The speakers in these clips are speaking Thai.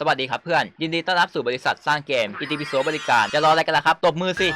สวัสดีครับเพื่อน ยินดีต้อนรับสู่บริษัทสร้างเกมอิติปิโซบริการจะรออะไรกันล่ะครับ ตบมือสิ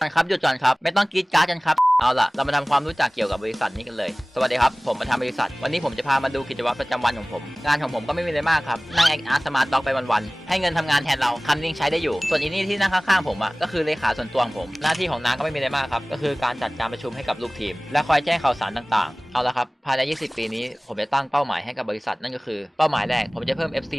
ก่อนครับหยุดก่อนครับ ไม่ต้องกรีดการ์ดกันครับ เอาล่ะ เรามาทำความรู้จักเกี่ยวกับบริษัทนี้กันเลย สวัสดีครับ ผมประธานบริษัท วันนี้ผมจะพามาดูกิจวัตรประจำวันของผม งานของผมก็ไม่มีอะไรมากครับ นั่งแอคอาร์สมาร์ทด็อกไปวันๆ ให้เงินทำงานแทนเราคำนี้ยังใช้ได้อยู่ ส่วนอีนี่ที่นั่งข้างๆผมอะ ก็คือเลขาส่วนตัวของผม หน้าที่ของนางก็ไม่มีอะไรมากครับ ก็คือการจัดการประชุมให้กับลูกทีม และคอยแจ้งข่าวสารต่างๆ เอาละครับ ภายใน 20 ปีนี้ ผมจะตั้งเป้าหมายให้กับบริษัทนั่นก็คือ เป้าหมายแรก ผมจะเพิ่ม FC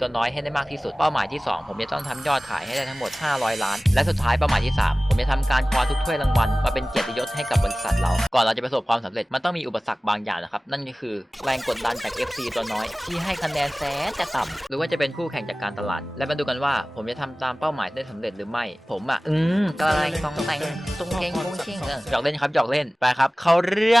ตัวน้อยให้ได้มากที่สุด เป้าหมายที่ 2 ผมจะต้องทำยอดขายให้ได้ทั้งหมด 500 ล้าน และสุดท้ายเป้าหมายที่ 3 ผมจะทำการคว้าทุกถ้วยรางวัลมาเป็นเกียรติยศให้กับบริษัทเรา ก่อนเราจะประสบความสำเร็จ มันต้องมีอุปสรรคบางอย่างนะครับ นั่นก็คือแรงกดดันจาก FC ตัวน้อย ที่ให้คะแนนแสนจะต่ำหรือว่าจะเป็นคู่แข่งจากการตลาด และมาดูกันว่า ผมจะทำตามเป้าหมายได้สำเร็จหรือไม่ ผมอะ อืมกำลังต้องแต่งตุ้งเก่งตุ้งเก่งเออหยอกเล่นครับหยอกเล่นไปครับ เขาเรื่อ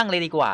งเลยดีกว่า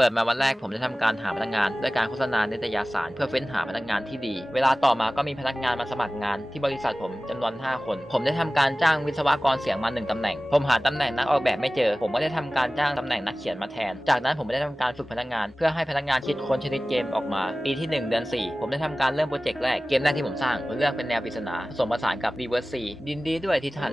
เปิดมาวันแรกผมจะทำการหาพนักงานด้วยการโฆษณาในตยสารเพื่อเฟ้นหาพนักงานที่ดี เวลาต่อมาก็มีพนักงานมาสมัครงานที่บริษัทผมจำนวน 5 คน ผมได้ทำการจ้างวิศวกรเสียงมา 1ตำแหน่ง ผมหาตำแหน่งนักออกแบบไม่เจอ ผมก็ได้ทำการจ้างตำแหน่งนักเขียนมาแทน จากนั้นผมได้ทำการฝึกพนักงาน เพื่อให้พนักงานคิดค้นชนิดเกมออกมา ปีที่ 1 เดือน 4 ผมได้ทำการเริ่มโปรเจกต์แรกเกมแรกที่ผมสร้างผมเลือกเป็นแนวปริศนาผสมผสานกับ Reverse C ดินดีด้วยที่ท่าน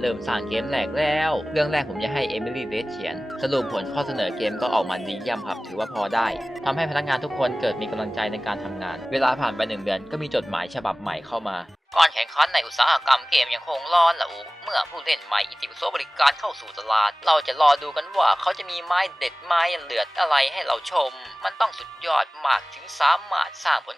เริ่มสร้างเกมแรกแล้ว เรื่องแรกผมจะให้เอมิลี่เดชเขียน สรุปผลข้อเสนอเกมก็ออกมาดีเยี่ยมครับถือว่าพอได้ทำให้พนักงานทุกคนเกิดมีกำลังใจในการทำงาน เวลาผ่านไปหนึ่งเดือนก็มีจดหมายฉบับใหม่เข้ามา ก่อนแข่งขันในอุตสาหกรรมเกมยังคงร้อนละอูเมื่อผู้เล่นใหม่อิติปิโซบริการเข้าสู่ตลาด เราจะรอดูกันว่าเขาจะมีไม้เด็ดไม้เหลือดอะไรให้เราชม มันต้องสุดยอดมากถึงสามารถสร้างผล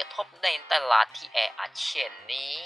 กระทบในตลาดที่แออัดเช่นนี้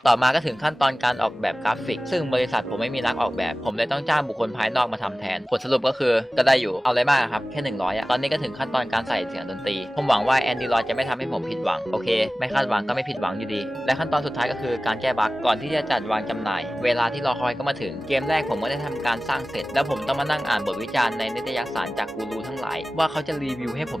ต่อมาก็ถึงขั้นตอนการออกแบบกราฟิก ซึ่งบริษัทผมไม่มีนักออกแบบ ผมเลยต้องจ้างบุคคลภายนอกมาทำแทน ผลสรุปก็คือก็ได้อยู่เอาอะไรมากครับแค่100อะตอนนี้ก็ถึงขั้นตอนการใส่เสียงดนตรี ผมหวังว่าแอนดี้รอยจะไม่ทำให้ผมผิดหวังโอเค ไม่คาดหวังก็ไม่ผิดหวังอยู่ดี และขั้นตอนสุดท้ายก็คือการแก้บั๊กก่อนที่จะจัดวางจำหน่าย เวลาที่รอคอยก็มาถึงเกมแรกผมก็ได้ทำการสร้างเสร็จ แล้วผมต้องมานั่งอ่านบทวิจารณ์ในนิตยสารจากกูรูทั้งหลาย ว่าเขาจะรีวิวให้ผม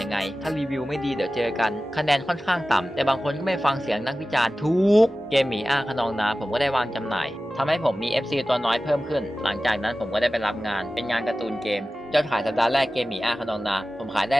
ยังไง ถ้ารีวิวไม่ดีเดี๋ยวเจอกัน คะแนนค่อนข้างต่ำแต่บางคนก็ไม่ฟังเสียงนักวิจารณ์ทุกเกมหมีอ้าขนองนาผมก็ได้วางจำหน่ายทำให้ผมมี FC ตัวน้อยเพิ่มขึ้น หลังจากนั้นผมก็ได้ไปรับงาน เป็นงานการ์ตูนเกม ยอดขายสัปดาห์แรกเกมหมีอ้าขนองนา ผมขายได้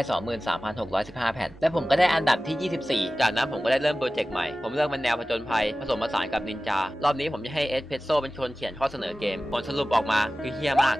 23,615 แผ่น และผมก็ได้อันดับที่ 24 จากนั้นผมก็ได้เริ่มโปรเจกต์ใหม่ ผมเลือกเป็นแนวผจญภัย ผสมผสานกับนินจา รอบนี้ผมจะให้เอสเพรสโซเป็นคนเขียนข้อเสนอเกม ผลสรุปออกมาคือเฮี้ยมาก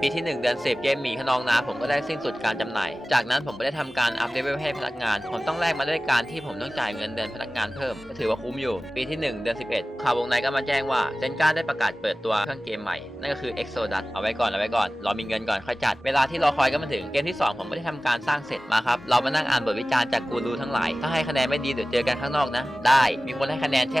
ปีที่ 1 เดือน10 เกมหมีขนองนาผมก็ได้สิ้นสุดการจำหน่าย จากนั้นผมก็ได้ทำการอัพเลเวลให้พนักงาน ผมต้องแลกมาด้วยการที่ผมต้องจ่ายเงินเดือนพนักงานเพิ่ม ก็ถือว่าคุ้มอยู่ ปีที่ 1 เดือน11 ข่าววงในก็มาแจ้งว่าเซนก้าได้ประกาศเปิดตัวเครื่องเกมใหม่ นั่นก็คือ Exodus เอาไว้ก่อนเอาไว้ก่อนรอมีเงินก่อนค่อยจัด เวลาที่รอคอยก็มาถึงเกมที่ 2 ผมไม่ได้ทำการสร้างเสร็จมาครับเรามานั่งอ่านบทวิจารณ์จากกูรูทั้งหลายถ้าให้คะแนนไม่ดีเดี๋ยวเจอกันข้างนอกนะ ได้มีคนให้คะแนนแค่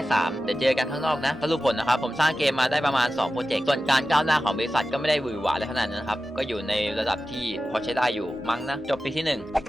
3เดี๋ยวเจอกันข้างนอกนะสรุปผลนะครับผมสร้างเกมมาได้ประมาณ2โปรเจกต์ส่วนการก้าวหน้าของบริษัทก็ไม่ได้หวือหวาอะไรขนาดนั้นนะครับ ก็อยู่ในระดับที่พอใช้ได้อยู่มั้งนะ จบปีที่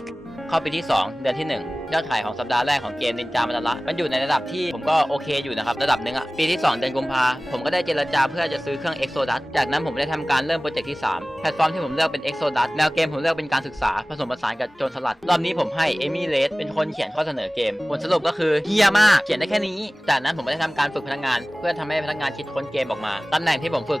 1 เข้าปีที่ 2 เดือนที่ 1ยอดขายของสัปดาห์แรกของเกมนินจามันละ มันอยู่ในระดับที่ผมก็โอเคอยู่นะครับ ระดับหนึ่งอะปีที่ 2 เดือนกุมภาผมก็ได้เจรจาเพื่อจะซื้อเครื่อง Exodus จากนั้นผมได้ทำการเริ่มโปรเจกต์ที่ 3 แพลตฟอร์มที่ผมเลือกเป็น Exodus แนวเกมผมเลือกเป็นการศึกษาผสมผสานกับโจรสลัด รอบนี้ผมให้เอมี่เลสเป็นคนเขียนข้อเสนอเกม ผลสรุปก็คือเฮียมากเขียนได้แค่นี้ จากนั้นผมได้ทำการฝึกพนักงาน เพื่อทำให้พนักงานคิดค้นเกมออกมาตำแหน่งที่ผมฝึก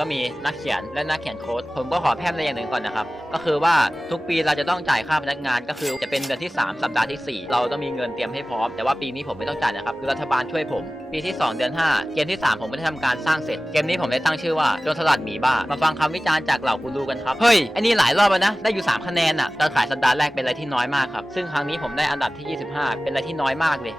ก็มีนักเขียนและนักเขียนโค้ดผมก็ขอแพร่ในอย่างหนึ่งก่อนนะครับก็คือว่าทุกปีเราจะต้องจ่ายค่าพนักงานก็คือจะเป็นเดือนที่ 3 สัปดาห์ที่ 4 เราต้องมีเงินเตรียมให้พร้อม แต่ว่าปีนี้ผมไม่ต้องจ่ายนะครับคือรัฐบาลช่วยผม ปีที่ 2 เดือน 5 เกมที่ 3 ผมไม่ได้ทำการสร้างเสร็จ เกมนี้ผมได้ตั้งชื่อว่าโจรสลัดหมีบ้า มาฟังคำวิจารณ์จากเหล่ากูรูกันครับ เฮ้ยไอ้นี่หลายรอบแล้วนะ ได้อยู่ 3 คะแนนอะตอนขายสัปดาห์แรกเป็นอะไรที่น้อยมากครับ ซึ่งครั้งนี้ผมได้อันดับที่ 25 เป็นอะไรที่น้อยมากเลย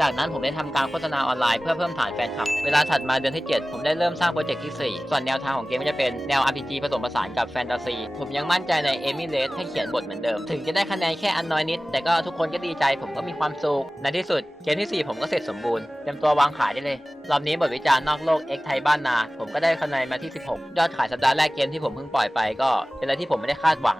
จากนั้นผมได้ทำการโฆษณาออนไลน์เพื่อเพิ่มฐานแฟนคลับ เวลาถัดมาเดือนที่ 7 ผมได้เริ่มสร้างโปรเจกต์ที่ 4 ส่วนแนวทางของเกมก็จะเป็นแนว RPG ผสมผสานกับแฟนตาซี ผมยังมั่นใจในเอมิเลสให้เขียนบทเหมือนเดิม ถึงจะได้คะแนนแค่อันน้อยนิด แต่ก็ทุกคนก็ดีใจผมก็มีความสุขในที่สุดเกมที่ 4 ผมก็เสร็จสมบูรณ์เตรียมตัววางขายได้เลย รอบนี้บทวิจารณ์นอกโลก X ไทยบ้านนา ผมก็ได้คะแนนมาที่ 16 ยอดขายสัปดาห์แรกเกมที่ผมเพิ่งปล่อยไปก็ เป็นอะไรที่ผมไม่ได้คาดหวัง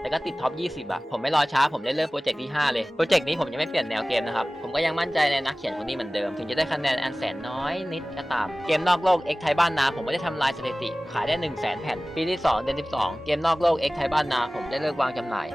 แต่ก็ติดท็อป 20อะผมไม่รอช้าผมได้เริ่มโปรเจกต์ที่ 5 เลย โปรเจกต์นี้ผมยังไม่เปลี่ยนแนวเกมนะครับ ผมก็ยังมั่นใจในนักเขียนคนนี้เหมือนเดิม ถึงจะได้คะแนนอันแสนน้อยนิดก็ตาม เกมนอกโลก X ไทยบ้านนา ผมก็ได้ทำลายสถิติ ขายได้1 0 0 0 0แผ่น ปีที่ 2 เดือน 12 เกมนอกโลก X ไทยบ้านนา ผมได้เลิกวางจำหน่าย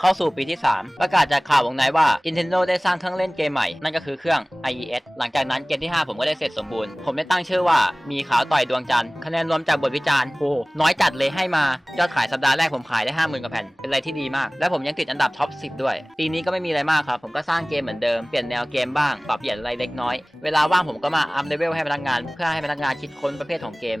เข้าสู่ปีที่ 3 ประกาศจากข่าววงในว่า Nintendo ได้สร้างเครื่องเล่นเกมใหม่ นั่นก็คือเครื่อง IES หลังจากนั้นเกมที่ 5 ผมก็ได้เสร็จสมบูรณ์ ผมได้ตั้งชื่อว่ามีขาวต่อยดวงจันทร์คะแนนรวมจากบทวิจารณ์โอ้น้อยจัดเลยให้มายอดขายสัปดาห์แรกผมขายได้ 50,000กว่าแผ่นเป็นอะไรที่ดีมาก และผมยังติดอันดับท็อป10 ด้วย ปีนี้ก็ไม่มีอะไรมากครับผมก็สร้างเกมเหมือนเดิมเปลี่ยนแนวเกมบ้างปรับเปลี่ยนอะไรเล็กน้อยเวลาว่างผมก็มาอัพเลเวลให้พนักงาน เพื่อให้พนักงานคิดค้นประเภทของเกม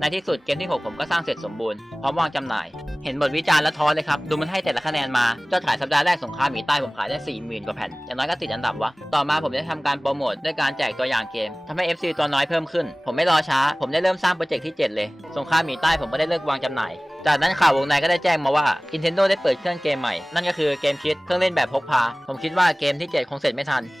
ในที่สุดเกมที่ 6 ผมก็สร้างเสร็จสมบูรณ์พร้อมวางจำหน่าย เห็นบทวิจารณ์แล้วท้อเลยครับ ดูมันให้แต่ละคะแนนมายอดขายสัปดาห์แรกสงครามหมีใต้ผมขายได้ 40,000 กว่าแผ่น อย่างน้อยก็ติดอันดับวะ ต่อมาผมได้ทำการโปรโมทด้วยการแจกตัวอย่างเกมทำให้ FC ตัวน้อยเพิ่มขึ้น ผมไม่รอช้า ผมได้เริ่มสร้างโปรเจกต์ที่ 7 เลย สงครามหมีใต้ผมก็ได้เลิกวางจำหน่ายจากนั้นข่าววงในก็ได้แจ้งมาว่า Nintendo ได้เปิดเครื่องเกมใหม่ นั่นก็คือเกมคิดเครื่องเล่นแบบพกพา ผมคิดว่าเกมที่ 7 คงเสร็จไม่ทัน ผ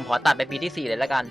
มขอตัดไปปีที่ 4 เลยละกัน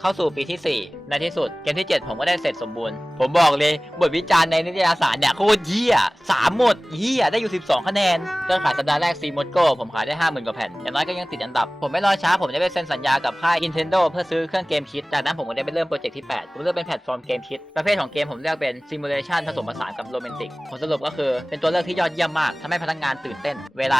เข้าสู่ปีที่ 4 ในที่สุดเกมที่ 7 ผมก็ได้เสร็จสมบูรณ์ ผมบอกเลยบทวิจารณ์ในนิตยสารเนี่ยโคตรเยี่ยสามหมดเยี่ยได้อยู่ 12 คะแนนยอดขายสัปดาห์แรกซีมดโก้ผมขายได้ 50,000 กว่าแผ่น อย่างน้อยก็ยังติดอันดับ ผมไม่รอช้า ผมได้ไปเซ็นสัญญากับค่าย Nintendo เพื่อซื้อเครื่องเกมคิด จากนั้นผมก็ได้ไปเริ่มโปรเจกต์ที่ 8 ผมเลือกเป็นแพลตฟอร์มเกมคิด ประเภทของเกมผมเลือกเป็นซิมูเลชันผสมผสานกับโรแมนติกผลสรุปก็คือเป็นตัวเลือกที่ยอดเยี่ยมมากทำให้พนักงานตื่นเต้น เวลา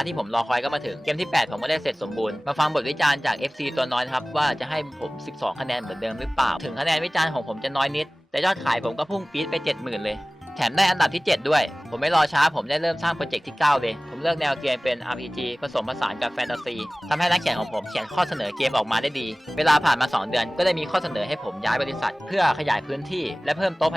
ที่ผมรอคอยก็มาถึงเกมที่ 8 ผมก็ได้เสร็จสมบูรณ์มาฟังบทวิจารณ์จาก FC ตัวน้อยครับว่าจะให้ผม 12 คะแนนเหมือนเดิมหรือเปล่าถึงคะแนนวิจารณ์ของผมจะน้อยนิด แต่ยอดขายผมก็พุ่งปี๊ดไป 70,000 เลย แถมได้อันดับที่ 7 ด้วย ผมไม่รอช้าผมได้เริ่มสร้างโปรเจกต์ที่ 9 เลย ผมเลือกแนวเกมเป็น RPG ผสมผสานกับแฟนตาซีทำให้นักเขียนของผมเขียนข้อเสนอเกมออกมาได้ดี เวลาผ่านมา 2 เดือน ก็ได้มีข้อเสนอให้ผมย้ายบริษัท เพื่อขยายพื้นที่ และเพิ่มโต๊ะพ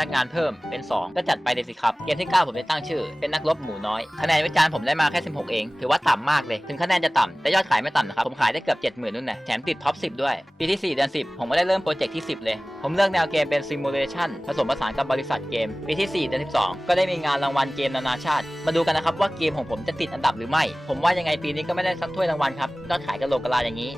นักงานเพิ่มเป็น 2 ก็จัดไปเลยสิครับ เกมที่ 9 ผมได้ตั้งชื่อ เป็นนักรบหมูน้อยคะแนนวิจารณ์ผมได้มาแค่ 16 เอง ถือว่าต่ำมากเลย ถึงคะแนนจะต่ำแต่ยอดขายไม่ต่ำนะครับผมขายได้เกือบ70,000นู่นนะแถมติดท็อป10 ด้วยปีที่ 4 เดือน 10 ผมก็ได้เริ่มโปรเจกต์ที่ 10 เลย ผมเลือกแนวเกมเป็นซิมูเลชันผสมผสานกับบริษัทเกมปีที่4เดือน12 ก็ได้มีงานรางวัลเกมนานาชาติ มาดูกันนะครับว่าเกมของผมจะติดอันดับหรือไม่ ผมว่ายังไงปีนี้ก็ไม่ได้สักถ้วยรางวัลครับยอดขายกระโหลกกระลาอย่างนี้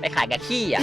ไปขายกับขี้อะ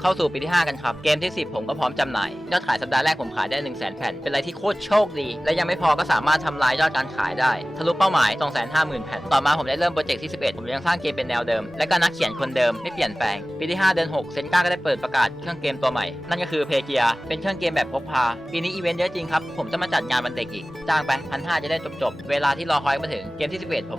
เข้าสู่ปีที่ 5 กันครับ เกมที่ 10 ผมก็พร้อมจำหน่าย ยอดขายสัปดาห์แรกผมขายได้1 0 0 0 0 แผ่น เป็นอะไรที่โคตรโชคดี และยังไม่พอก็สามารถทำลายยอดการขายได้ ทะลุเป้าหมาย 250,000 แผ่น ต่อมาผมได้เริ่มโปรเจกต์ที่ 11 ผมยังสร้างเกมเป็นแนวเดิม และก็นักเขียนคนเดิมไม่เปลี่ยนแปลง ปีที่ 5 เดือน6 เซนก้าก็ได้เปิดประกาศเครื่องเกมตัวใหม่ นั่นก็คือเพเกียเป็นเครื่องเกมแบบพกพา ปีนี้อีเวนต์เยอะจริงครับ ผมจะมาจัดงานวันเด็กอีก จ้างไปพันห้าจะได้จบๆ เวลาที่รอคอยมาถึง เกมที่ 11 ผม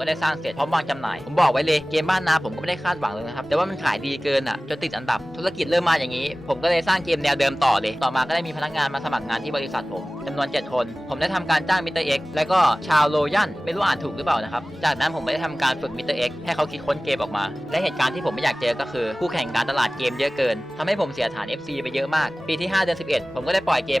ก็ได้สร้างเสร็จพร้อมวางจำหน่าย ผมบอกไว้เลย เกมบ้านนาผมก็ไม่ได้คาดหวังเลยนะครับ แต่ว่ามันขายดีเกินอะ จนติดอันดับ ธุรกิจเริ่มมาอย่างนี้ ผมก็เลยสร้างเกมแนวเดิมต่อเลย ต่อมาก็ได้มีพนักงานมาสมัครงานที่บริษัทผม จำนวน 7 คน ผมได้ทำการจ้างมิสเตอร์เอ็กและก็ชาวโลยันไม่รู้อ่านถูกหรือเปล่านะครับ จากนั้นผมได้ทำการฝึกมิสเตอร์เอ็กให้เขาคิดค้นเกมออกมา และเหตุการณ์ที่ผมไม่อยากเจอก็คือคู่แข่งการตลาดเกมเยอะเกินทำให้ผมเสียฐาน FC ไปเยอะมาก ปีที่ 5 เดือน 11 ผมก็ได้ปล่อยเกม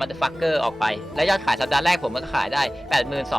Motherfucker ออกไป และยอดขายสัปดาห์แรกผมก็ขายได้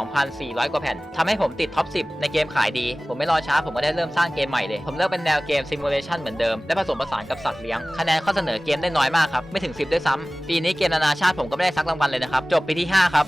82,400 กว่าแผ่นทำให้ผมติดท็อป 10 ในเกมขายดี ผมไม่รอช้าผมก็ได้เริ่มสร้างเกมใหม่เลย ผมเลือกเป็นแนวเกม Simulation เหมือนเดิม และผสมผสานกับสัตว์เลี้ยง คะแนนข้อเสนอเกมได้น้อยมากครับ ไม่ถึง 10 ด้วยซ้ำปีนี้เกมนานาชาติผมก็ไม่ได้ซักรางวัลเลยนะครับ จบปีที่ 5 ครับ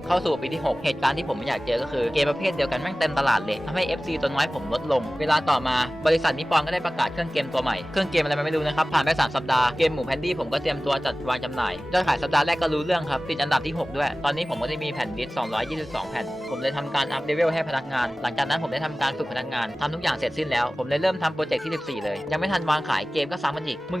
เข้าสู่ปีที่ 6 เหตุการณ์ที่ผมไม่อยากเจอก็คือเกมประเภทเดียวกันแม่งเต็มตลาดเลยทำให้ FC ตัวน้อยผมลดลง เวลาต่อมาบริษัทนิปอนก็ได้ประกาศเครื่องเกมตัวใหม่ เครื่องเกมอะไรไม่รู้นะครับ ผ่านไป 3 สัปดาห์ เกมหมูแพนดี้ผมก็เตรียมตัวจัดวางจำหน่ายยอดขายสัปดาห์แรกก็รู้เรื่องครับ ติดอันดับที่ 6 ด้วย ตอนนี้ผมก็ได้มีแผ่นดิส222 แผ่น ผมเลยทำการอัพเลเวลให้พนักงาน หลังจากนั้นผมได้ทำการฝึกพนักงานทำทุกอย่างเสร็จสิ้นแล้ว ผมเลยเริ่มทำโปรเจกต์ที่14เลย ยังไม่ทันวางขายเกมก็ซ้ำมันอีกมึง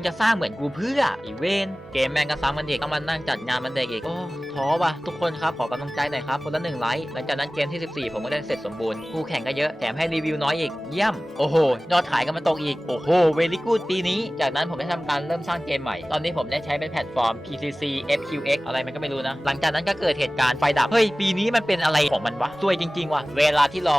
จะสร้างเหมือนกูเพื่ออีเวนเกมแม่งก็ซ้ำมันอีกต้องมานั่งจัดงานมันเด็กอีกโอ้ ท้อว่ะทุกคนครับขอกำลังใจหน่อยครับคนละหนึ่งไลค์หลังจากนั้นเกมที่ 14 ผมก็ได้เสร็จสมบูรณ์คู่แข่งก็เยอะแถมให้รีวิวน้อยอีกเยี่ยมโอ้โหยอดขายก็มาตกอีกโอ้โหเวลิกูดปีนี้ จากนั้นผมได้ทำการเริ่มสร้างเกมใหม่ ตอนนี้ผมได้ใช้เป็นแพลตฟอร์ม PCC FQX อะไรมันก็ไม่รู้นะ หลังจากนั้นก็เกิดเหตุการณ์ไฟดับเฮ้ยปีนี้มันเป็นอะไรของมันวะซวยจริงๆว่ะเวลาที่รอ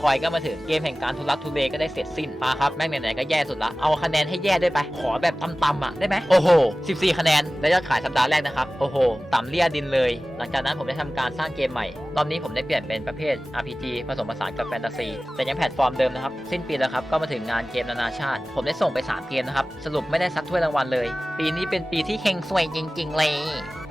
คอยก็มาถึงเกมแห่งการทุรักทุเลก็ได้เสร็จสิ้นมาครับแม่งไหนๆก็แย่สุดละเอาคะแนนให้แย่ด้วยไปขอแบบต่ำๆอะได้ไหมโอ้โห 14 คะแนนและยอดขายสัปดาห์แรกนะครับโอ้โหต่ำเลี่ยดินเลยหลังจากนั้นผมได้ทำการสร้างเกมใหม่ รอบนี้ผมได้เปลี่ยนเป็นประเภท RPG ผสมผสานกับแฟนตาซี แต่ยังแพลตฟอร์มเดิมนะครับ สิ้นปีแล้วครับ ก็มาถึงงานเกมนานาชาติ ผมได้ส่งไป 3 เกมนะครับ สรุปไม่ได้สักถ้วยรางวัลเลย ปีนี้เป็นปีที่เฮงสวยจริง ๆ เลย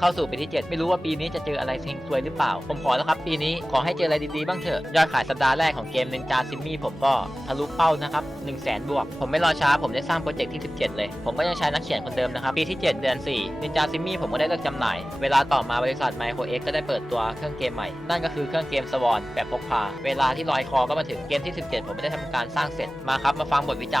เข้าสู่ปีที่ 7 ไม่รู้ว่าปีนี้จะเจออะไรเฮงซวยหรือเปล่า ผมขอแล้วครับปีนี้ขอให้เจออะไรดีๆบ้างเถอะ ยอดขายสัปดาห์แรกของเกม Ninja Simmy ผมก็ทะลุเป้านะครับ1 0 0 0 0แสนบวก ผมไม่รอช้าผมได้สร้างโปรเจกต์ที่ 17 เลย ผมก็ยังใช้นักเขียนคนเดิมนะครับ ปีที่ 7 เดือน4นินจาซิมี่ผมก็ได้เลิกจำหน่าย เวลาต่อมาบริษัท Micro X ก็ได้เปิดตัวเครื่องเกมใหม่ นั่นก็คือเครื่องเกมสวอนแบบพกพา เวลาที่ลอยคอก็มาถึงเกมที่ 17 ผมไม่ได้ทำการสร้างเสร็จมาครับมาฟังบทวิจา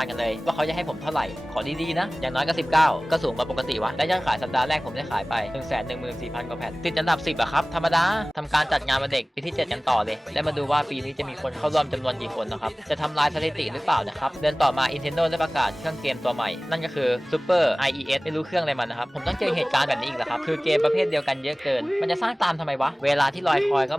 รณ์กันเลย ว่าเขาจะให้ผมเท่าไหร่ขอดีๆนะอย่างน้อยก็19 ก็สูงกว่าปกติวะและยอดขายสัปดาห์แรกผมได้ขายไป1 1 4 0 0 0 กว่าแผ่น ติดอันดับ 10อะครับ ธรรมดาทำการจัดงานวันเด็กปีที่ 7 กันต่อเลย และมาดูว่าปีนี้จะมีคนเข้าร่วมจำนวนกี่คนนะครับ จะทำลายสถิติหรือเปล่านะครับ เดือนต่อมา Nintendo ได้ประกาศเครื่องเกมตัวใหม่ นั่นก็คือ Super IES ไม่รู้เครื่องอะไรมันนะครับ ผมต้องเจอเหตุการณ์แบบนี้อีกแล้วครับ คือเกมประเภทเดียวกันเยอะเกิน มันจะสร้างตามทำไมวะ เวลาที่ลอยคอยก็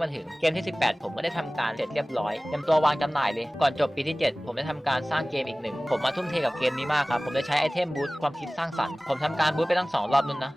มาถึง เกมที่ 18 ผมก็ได้ทำการเสร็จเรียบร้อยเตรียมตัววางจำหน่ายเลย ก่อนจบปีที่ 7 ผมได้ทำการสร้างเกมอีกหนึ่ง ผมมาทุ่มเทกับเกมนี้มากครับ ผมได้ใช้ไอเทมบูสต์ความคิดสร้างสรรค์ ผมทำการบูตไปตั้งสองรอบนู่นนะ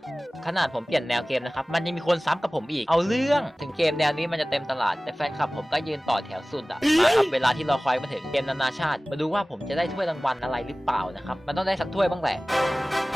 ขนาดผมเปลี่ยนแนวเกมนะครับ มันยังมีคนซ้ำกับผมอีก เอาเรื่อง ถึงเกมแนวนี้มันจะเต็มตลาด แต่แฟนคลับผมก็ยืนต่อแถวสุดอะมาครับ เวลาที่รอคอยมาถึงเกมนานาชาติ มาดูว่าผมจะได้ถ้วยรางวัลอะไรหรือเปล่านะครับ มันต้องได้สักถ้วยบ้างแหละ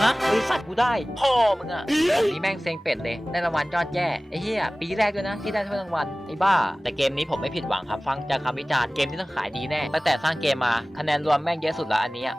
ฮะบริษัทกูได้ พ่อมึงอะแบบนี้แม่งเซ็งเป็ดเลย ได้รางวัลยอดแย่ ไอ้เหี้ย ปีแรกด้วยนะที่ได้ถ้วยรางวัล ไอ้บ้า แต่เกมนี้ผมไม่ผิดหวังครับ ฟังจากคำวิจารณ์ เกมที่ต้องขายดีแน่ ตั้งแต่สร้างเกมมา คะแนนรวมแม่งเยอะสุดละอันเนี้ย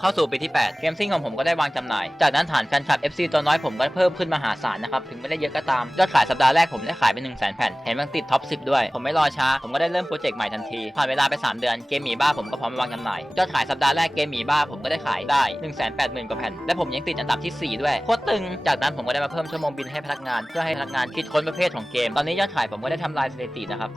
เข้าสู่ปีที่ 8 เกมซิ่งของผมก็ได้วางจำหน่าย จากนั้นฐานแฟนคลับ FC ตัวน้อยผมก็เพิ่มขึ้นมหาศาลนะครับ ถึงไม่ได้เยอะก็ตาม ยอดขายสัปดาห์แรกผมได้ขายไป1 0 0 0 0แผ่น เห็นมันติดท็อป 10 ด้วย ผมไม่รอช้า ผมก็ได้เริ่มโปรเจกต์ใหม่ทันที ผ่านเวลาไป 3 เดือน เกมหมีบ้าผมก็พร้อมวางจำหน่าย ยอดขายสัปดาห์แรกเกมหมีบ้าผมก็ได้ขายได้1 8 0 0 0 0กว่าแผ่น และผมยังติดอันดับที่ 4 ด้วย โคตรตึง จากนั้นผมก็ได้มาเพิ่มชั่วโมงบินให้พนักงานเพื่อให้พนักงานคิดค้นประเภทของเกม ตอนนี้ยอดขายผมก็ได้ทำลายสถิตินะครับ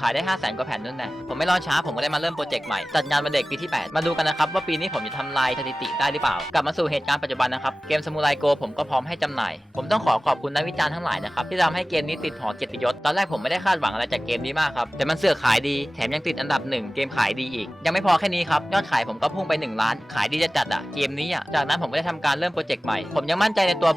ขายได้ 5 0 0 0 0 0 กว่าแผ่นนู่นแหละผมไม่รอช้าผมก็ได้มาเริ่มโปรเจกต์ใหม่จัดงานวันเด็กปีที่ 8 มาดูกันนะครับว่าปีนี้ผมจะทำลายสถิติได้หรือเปล่า กลับมาสู่เหตุการณ์ปัจจุบันนะครับ เกมสมุไรโกผมก็พร้อมให้จำหน่าย ผมต้องขอขอบคุณนักวิจารณ์ทั้งหลายนะครับ ที่ทำให้เกมนี้ติดหอเกียรติยศ ตอนแรกผมไม่ได้คาดหวังอะไรจากเกมนี้มากครับ แต่มันเสือกขายดี แถมยังติดอันดับหนึ่งเกมขายดีอีก ยังไม่พอแค่นี้ครับ ยอดขายผมก็พุ่งไป 1 ล้าน ขายดีจะจัดอะเกมนี้อะจากนั้นผมก็ได้ทำการเริ่มโปรเจกต์ใหม่ ผมยังมั่นใจในตัวเ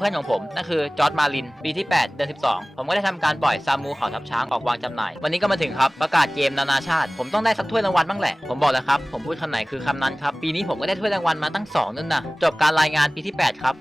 พื่อนของผม นั่นคือจอร์ดมาริน ปีที่ 8 เดือน 12 ผมก็ได้ทำการปล่อยซามูเขาทับช้างออกวางจำหน่าย วันนี้ก็มาถึงครับ ประกาศเกมนานาชาติ ผมต้องได้สักถ้วยรางวัลบ้างแหละ ผมบอกแล้วครับ ผมพูดคำไหนคือคำนั้นครับ ปีนี้ผมก็ได้ถ้วยรางวัลมาตั้งสองนั่นนะจบการรายงานปีที่ 8 ครับ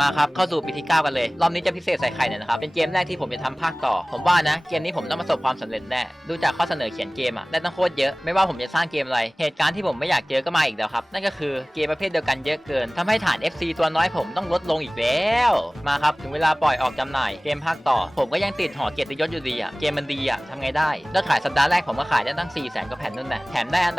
มาครับ เข้าสู่ปีที่ 9 กันเลย รอบนี้จะพิเศษใส่ไข่หน่อยนะครับ เป็นเกมแรกที่ผมจะทำภาคต่อ ผมว่านะ เกมนี้ผมต้องประสบความสำเร็จแน่ ดูจากข้อเสนอเขียนเกมอะได้ตั้งโคตรเยอะ ไม่ว่าผมจะสร้างเกมอะไร เหตุการณ์ที่ผมไม่อยากเจอก็มาอีกแล้วครับ นั่นก็คือเกมประเภทเดียวกันเยอะเกินทำให้ฐาน FC ตัวน้อยผมต้องลดลงอีกแล้ว มาครับ ถึงเวลาปล่อยออกจำหน่าย เกมภาคต่อ ผมก็ยังติดหอเกียรติยศอยู่ดีอะเกมมันดีอะทำไงได้ยอดขายสัปดาห์แรกผมก็ขายได้ตั้ง4 0 0 0 0 0กว่าแผ่นนู่นแหละแถมได้อัน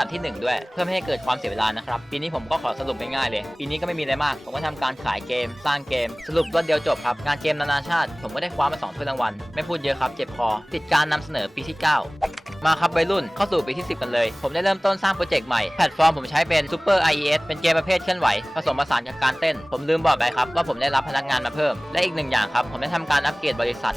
ดับที่หนึ่งด้วย เพื่อไม่ให้เกิดความเสียเวลานะครับปีนี้ผมก็ขอสรุปง่ายๆเลยปีนี้ก็ไม่มีอะไรมาก ผมก็ทำการขายเกม สร้างเกม สรุปรวดเดียวจบครับ งานเกมนานาชาติ ผมก็ได้คว้ามา2ถ้วยรางวัล ไม่พูดเยอะครับ เจ็บคอ ติดการนำเสนอปีที่ 9มาครับวัยรุ่นเข้าสู่ปีที่ 10 กันเลย ผมได้เริ่มต้นสร้างโปรเจกต์ใหม่ แพลตฟอร์มผมใช้เป็น Super IES เป็นเกมประเภทเคลื่อนไหว ผสมผสานกับการเต้น ผมลืมบอกไปครับว่าผมได้รับพนักงานมาเพิ่ม และอีกหนึ่งอย่างครับ ผมได้ทำการอัปเกรดบริษัท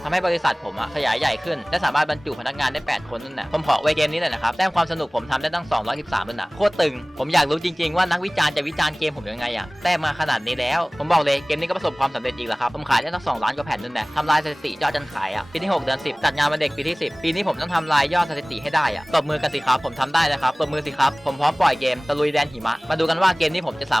ทำให้บริษัทผมขยายใหญ่ขึ้น และสามารถบรรจุพนักงานได้ 8 คนนั่นแหละผมขอไว้เกมนี้หน่อยนะครับแต้มความสนุกผมทำได้ตั้ง 213นั่นน่ะโคตรตึง ผมอยากรู้จริง ๆ ว่านักวิจารณ์จะวิจารณ์เกมผมยังไงอะแต้มมาขนาดนี้แล้ว ผมบอกเลยเกมนี้ก็ประสบความสำเร็จอีกแล้วครับผมขายได้ตั้ง2ล้านกว่าแผ่นนั่นแหละทำลายสถิติยอดการขายอะปีที่6เดือน10จัดงานวันเด็กปีที่ 10 ปีนี้ผมต้องทำลายยอดสถิติให้ได้อะตบมือกันสิครับผมทำได้นะครับตบมือสิครับผมพร้อมปล่อยเกมตะลุยแดนหิมะมาดูกันว่าเกมนี้ผมจะสา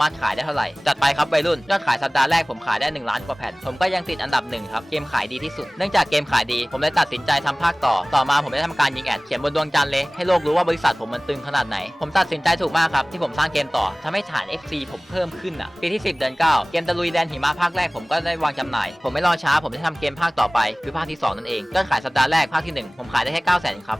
มารถขายได้เท่าไหร่จัดไปครับวัยรุ่นยอดขายสัปดาห์แรกผมขายได้ 1 ล้านกว่าแผ่นผมก็ยังติดอันดับหนึ่งครับเกมขายดีที่สุดเนื่องจากเกมขายดี ผมเลยตัดสินใจทำภาคต่อ ต่อมาผมได้ทำการยิงแอดเขียนบนดวงจันทร์เลยให้โลกรู้ว่าบริษัทผมมันตึงขนาดไหน ผมตัดสินใจถูกมากครับที่ผมสร้างเกมต่อทำให้ฐาน FC ผมเพิ่มขึ้นอะปีที่ 10 เดือน 9 เกมตะลุยแดนหิมะภาคแรกผมก็ได้วางจำหน่าย ผมไม่รอช้าผมได้ทำเกมภาคต่อไปคือภาคที่สองนั่นเองยอดขายสัปดาห์แรกภาคที่หนึ่งผมขายได้แค่9 0 0 0 0ครับ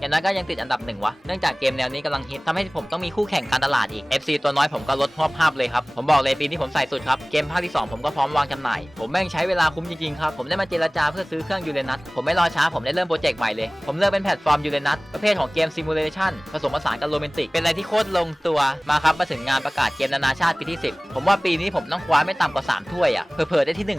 อย่างน้อยก็ยังติดอันดับหนึ่งวะ เนื่องจากเกมแนวนี้กำลังฮิตทำให้ผมต้องมีคู่แข่งการตลาดอีก FC ตัวน้อยผมก็ลดพอบภาพเลยครับ ผมบอกเลยปีนี้ผมใส่สุดครับ เกมภาคที่ 2 ผมก็พร้อมวางจำหน่าย ผมแม่งใช้เวลาคุ้มจริงๆครับ ผมได้มาเจรจาเพื่อซื้อเครื่องยูเรนัสผมไม่รอช้าผมได้เริ่มโปรเจกต์ใหม่เลย ผมเลือกเป็นแพลตฟอร์มยูเรนัสประเภทของเกมซิมูเลชันผสมผสานกับโรแมนติกเป็นอะไรที่โคตรลงตัวมาครับมาถึงงานประกาศเกมนานาชาติปีที่ 10 ผมว่าปีนี้ผมต้องคว้าไม่ต่ำกว่า 3 ถ้วยอะเผลอๆได้ที่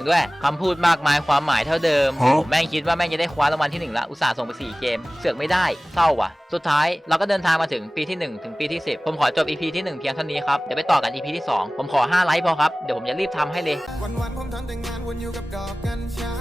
1 ด้วยคำพูดมากมายความหมายเท่าเดิมผมแม่งคิดว่าแม่งจะได้คว้ารางวัลที่1ละอุตส่าห์ส่งไป4เกมเสือกไม่ได้เศร้าาว่ะ สุดท้ายเราก็เดินทางมาถึงปีที่ 1 ถึงปีที่ 10 ผมขอจบ EP ที่ 1 เพียงเท่านี้ครับ เดี๋ยวไปต่อกัน EP ที่ 2 ผมขอ 5 ไลค์พอครับ เดี๋ยวผมจะรีบทำให้เลย วันวันๆผมทำแต่งานวนอยู่กับดอกกัญชา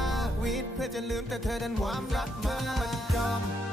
วีดเพื่อจะลืมแต่เธอดันความรักมามันจอมปลอม